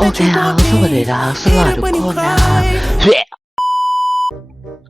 โอเคครับสวัสดีครับสวัสดีทุกคนนะเฮ้ย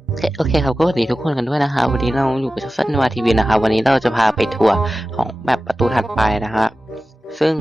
โอเคโอเคครับก็สวัสดีทุกคนกันด้วยนะครับวันนี้เราอยู่กับชัฟเฟิลวาทีวีนะครับวันนี้เราจะพาไปทัวร์ของแบบประตูถัดไปนะฮะซึ่ง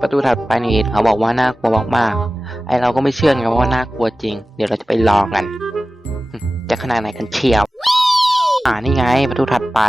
ประตูถัดไปนี่เขาบอกว่าน่ากลัวมากๆไอเราก็ไม่เชื่อไงว่าน่ากลัวจริง เดี๋ยวเราจะไปลองกันหึจะขนาดไหนกันเชียวอ่านี่ไง ประตูถัดไป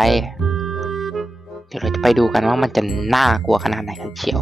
เดี๋ยวเราจะไปดูกันว่ามันจะน่ากลัวขนาดไหนกันเชียว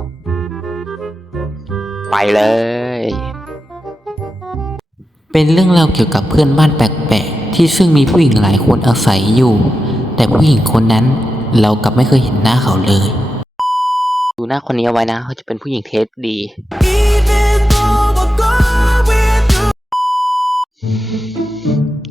ไปเลย เป็นเรื่องราวเกี่ยวกับเพื่อนบ้านแปลกๆ ที่ซึ่งมีผู้หญิงหลายคนอาศัยอยู่ แต่ผู้หญิงคนนั้นเรากลับไม่เคยเห็นหน้าเขาเลย ดูหน้าคนนี้เอาไว้นะ เขาจะเป็นผู้หญิงเทสดี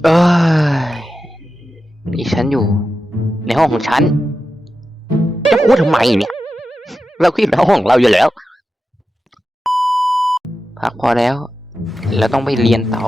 เอ้ยนี่ฉันอยู่ ในห้องของฉันจะพูดทำไมเนี่ย เราก็อยู่ในห้องของเราอยู่แล้ว พักพอแล้วเราต้องไปเรียนต่อ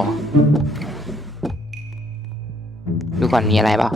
ดูก่อนมีอะไรเปล่า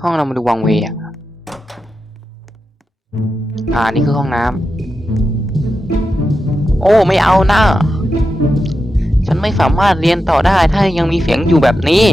ห้องเรามาดูวังเวอะอ่านี่คือห้องน้ำโอ้ไม่เอานะฉันไม่สามารถเรียนต่อได้ถ้ายังมีเสียงอยู่แบบนี้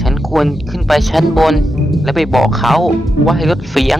ฉันควรขึ้นไปชั้นบน และไปบอกเขาว่าให้ลดเสียง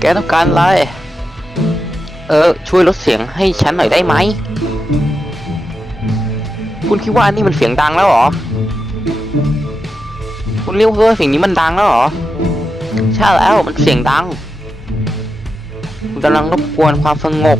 แกต้องการอะไร เออ ช่วยลดเสียงให้ฉันหน่อยได้ไหม คุณคิดว่านี่มันเสียงดังแล้วเหรอ คุณเรียกว่าเสียงนี้มันดังแล้วเหรอ ใช่แล้วมันเสียงดัง คุณกำลังรบกวนความสงบ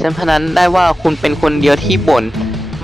ฉันพนันได้ว่าคุณเป็นคนเดียวที่บ่น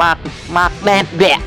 มากมากแน่แบะ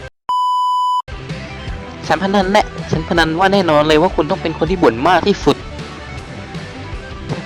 ฉันพนันแน่ฉันพนันว่าแน่นอนเลยว่าคุณต้องเป็นคนที่บ่นมากที่สุด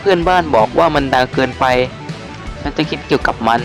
เพื่อนบ้านบอกว่ามันดังเกินไป ฉันจะคิดเกี่ยวกับมัน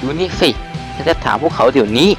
ดูนี่สิ ฉันจะถามพวกเขาเดี๋ยวนี้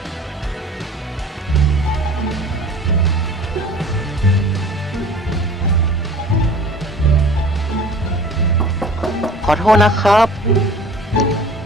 ขอโทษนะครับ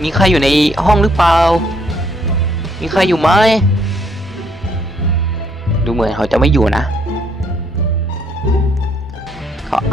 มีใครอยู่ในห้องหรือเปล่า มีใครอยู่ไหม ดูเหมือนเขาจะไม่อยู่นะ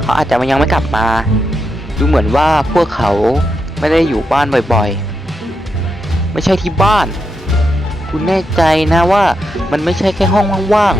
เขาอาจจะยังไม่กลับมา ดูเหมือนว่าพวกเขาไม่ได้อยู่บ้านบ่อยๆ ไม่ใช่ที่บ้าน คุณแน่ใจนะว่ามันไม่ใช่แค่ห้องว่าง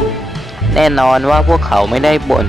ๆ แน่นอนว่าพวกเขาไม่ได้บ่น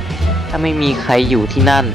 ถ้าไม่มีใครอยู่ที่นั่น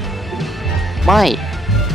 ไม่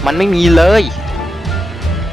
มันไม่มีเลย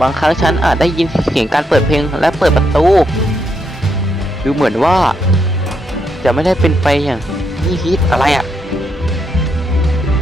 บางครั้งฉันอาจได้ยินเสียงการเปิดเพลงและเปิดประตู ดูเหมือนว่า จะไม่ได้เป็นไปอย่างที่คิดอะไรอะ่ะ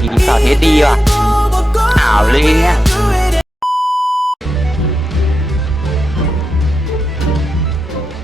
ดีสาวเทสดีว่ะอ้าวเรื่อง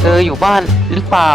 เธออยู่บ้านหรือเปล่า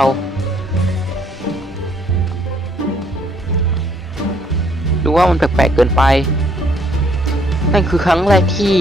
ดูว่ามันแปลกๆเกินไป นั่นคือครั้งแรกที่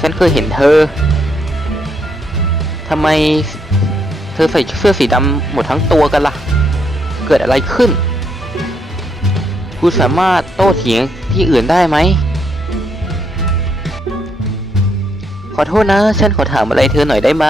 ฉันเคยเห็นเธอ ทำไมเธอใส่เสื้อสีดำหมดทั้งตัวกันล่ะ เกิดอะไรขึ้น คุณสามารถโต้เถียงที่อื่นได้ไหม ขอโทษนะ ฉันขอถามอะไรเธอหน่อยได้ไหม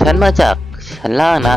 ฉันมาจากชั้นล่างนะ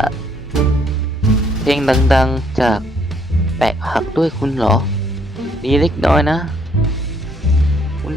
เพลงดังๆจากแปะหักด้วยคุณเหรอดีเล็กน้อยนะ คุณ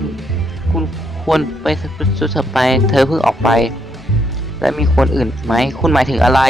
คุณควรไปสุดสัปไป เธอเพิ่งออกไป และมีคนอื่นไหม คุณหมายถึงอะไร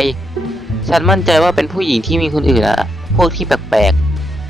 ฉันมั่นใจว่าเป็นผู้หญิงที่มีคนอื่นอะ พวกที่แปลก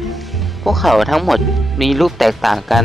ๆ พวกเขาทั้งหมดมีรูปแตกต่างกัน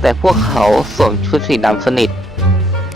แต่พวกเขาสวมชุดสีดำสนิท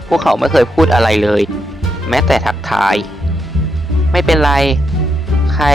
พวกเขาไม่เคยพูดอะไรเลย แม้แต่ทักทาย ไม่เป็นไร ใคร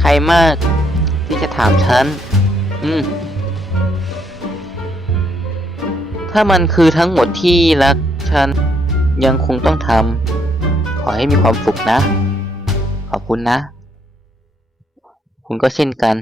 ใครมาก ที่จะถามฉัน อืม ถ้ามันคือทั้งหมดที่รักฉันยังคงต้องทำ ขอให้มีความสุขนะ ขอบคุณนะ คุณก็เช่นกัน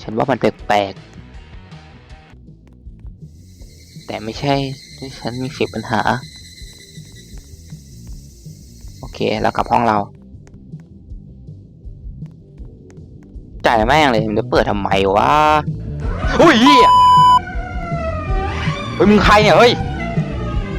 ฉันว่ามันแปลกๆ แต่ไม่ใช่ที่ฉันมีเสียปัญหา โอเค แล้วกลับห้องเรา จ่ายแม่งเลยมันจะเปิดทำไมวะ อุ้ยเหี้ยเฮ้ยมึงใครเนี่ยเฮ้ย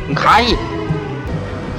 มึงใคร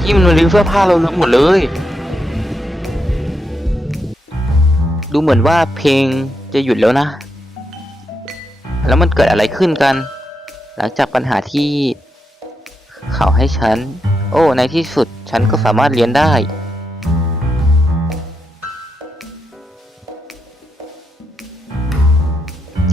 ที่มันรื้อเสื้อผ้าเราหมดเลย ดูเหมือนว่าเพลงจะหยุดแล้วนะ แล้วมันเกิดอะไรขึ้นกัน หลังจากปัญหาที่เขาให้ฉัน โอ้ ในที่สุดฉันก็สามารถเรียนได้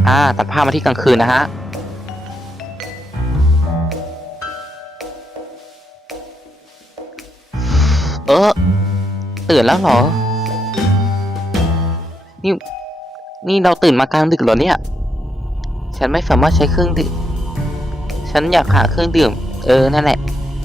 อ่า ตัดภาพมาที่กลางคืนนะฮะเออตื่นแล้วเหรอ นี่ นี่เราตื่นมากลางดึกเหรอเนี่ย ฉันไม่สามารถใช้เครื่องดื่ม ฉันอยากหาเครื่องดื่ม เออ นั่นแหละ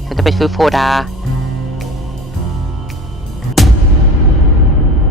ฉันจะไปซื้อโฟดา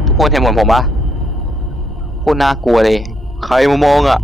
ทุกคนเห็นเหมือนผมปะโคตรน่ากลัวเลย ใครมามองอะ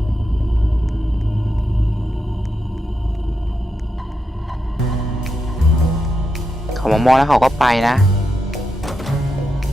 เขามามองแล้วเขาก็ไปนะ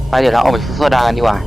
ไปเดี๋ยวเราออกไปซื้อโซดากันดีกว่า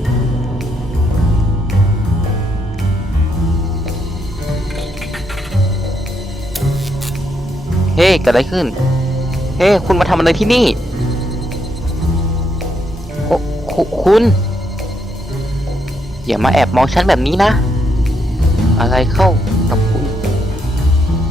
เฮ้เกิดอะไรขึ้น เฮ้คุณมาทำอะไรที่นี่โอ้คุณ อย่ามาแอบมองฉันแบบนี้นะ อะไรเข้ากับคุณ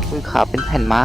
คุณขาเป็นแผ่นไม้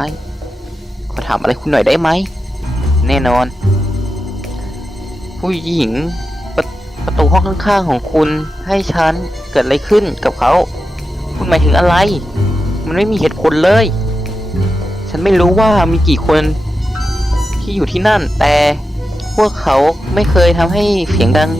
ขอถามอะไรคุณหน่อยได้ไหม แน่นอน ผู้หญิงปประตูห้องข้างๆของคุณให้ฉันเกิดอะไรขึ้นกับเขา คุณหมายถึงอะไร มันไม่มีเหตุผลเลย ฉันไม่รู้ว่ามีกี่คนที่อยู่ที่นั่น แต่พวกเขาไม่เคยทำให้เสียงดัง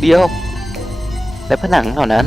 เดียวและผนังเหล่านั้น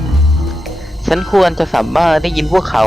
ฉันควรจะสามารถได้ยินพวกเขา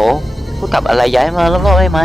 พูดกับอะไรย้ายมารอบๆได้ไหม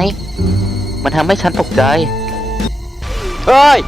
มันทำให้ฉันตกใจเฮ้ย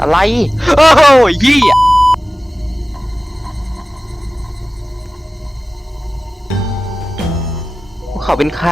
อะไร โอ้โหยี่ เขาเป็นใคร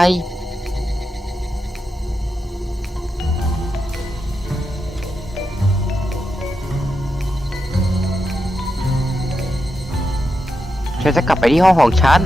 ฉันจะกลับไปที่ห้องของฉัน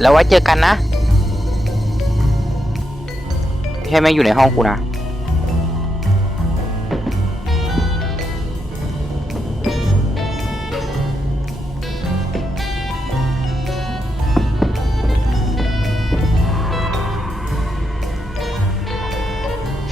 แล้วไว้เจอกันนะ แค่ไม่อยู่ในห้องกูนะ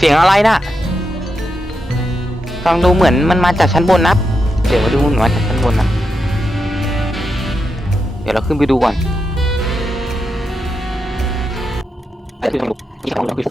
เสียงอะไรนะ่ะฟังดูเหมือนมันมาจากชั้นบนนะ เดี๋ยวมาดูหมือนมาจากชั้นบนนะ เดี๋ยวเราขึ้นไปดูก่อนไปขึ้นดูที่เขาเราขึ้น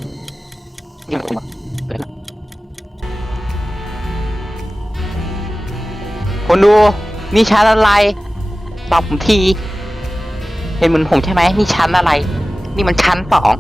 ที่เขามาเดี๋ยวนะคนดูนี่ชั้นอะไรตอบผมที เห็นเหมือนผมใช่ไหมนี่ชั้นอะไร นี่มันชั้นสอง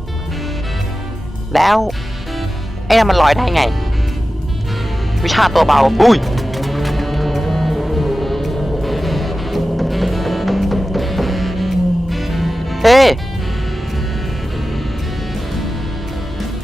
แล้ว ไอ้นั่นมันลอยได้ไง วิชาตัวเบา อุ้ย เฮ้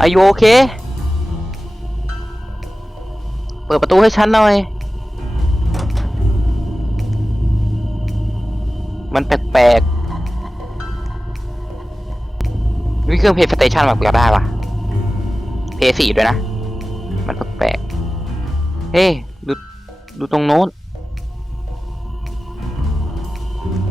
อายุโอเค เปิดประตูให้ฉันหน่อย มันแปลกๆมีเครื่องเพย์สเตชันมากูอยากได้ปะ เพย์สี่ด้วยนะ มันแปลกๆเฮ้ดู ดูตรงโน้น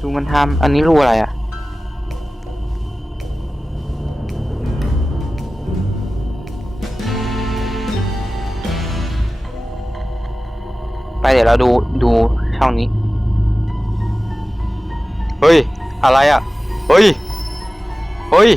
ดูมันทำ อันนี้รูอะไรอะ่ะ ไปเดี๋ยวเราดู ดูช่องนี้ เฮ้ย อะไรอะ่ะ เฮ้ย เฮ้ย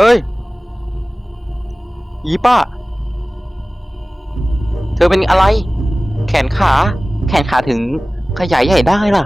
เอ้ย อีป้า เธอเป็นอะไร แขนขา แขนขาถึงขยายใหญ่ได้ล่ะ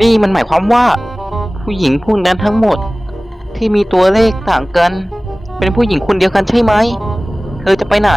นี่มันหมายความว่า ผู้หญิงพวกนั้นทั้งหมด ที่มีตัวเลขต่างกัน เป็นผู้หญิงคนเดียวกันใช่ไหม เธอจะไปไหน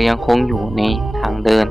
อยังคงอยู่ในทางเดิน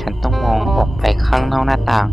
ฉันต้องมองออกไปข้างนอกหน้าต่าง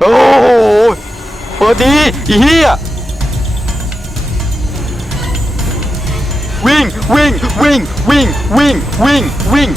โอ้โหพอดีอีเหี้ยวิ่งวิ่งวิ่งวิ่งวิ่งวิ่งวิ่ง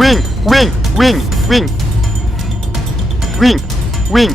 วิ่งวิ่งวิ่งวิ่ง วิ่ง วิ่ง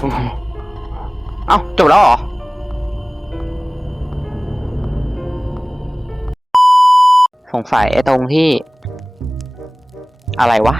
โอ้โหเอ้าจบแล้วเหรอ สงสัยไอ้ตรงที่ อะไรวะ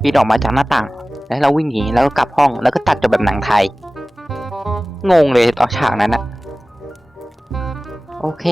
ปีนออกมาจากหน้าต่าง แล้วเราวิ่งหนีแล้วก็กลับห้องแล้วก็ตัดจบแบบหนังไทย งงเลยตอนฉากนั้นอะ โอเค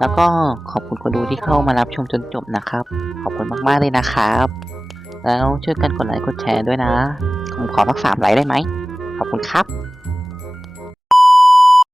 แล้วก็ขอบคุณคนดูที่เข้ามารับชมจนจบนะครับ ขอบคุณมากๆเลยนะครับ แล้วช่วยกันกดไลค์กดแชร์ด้วยนะ ผมขอสักสามไลค์ได้ไหม ขอบคุณครับ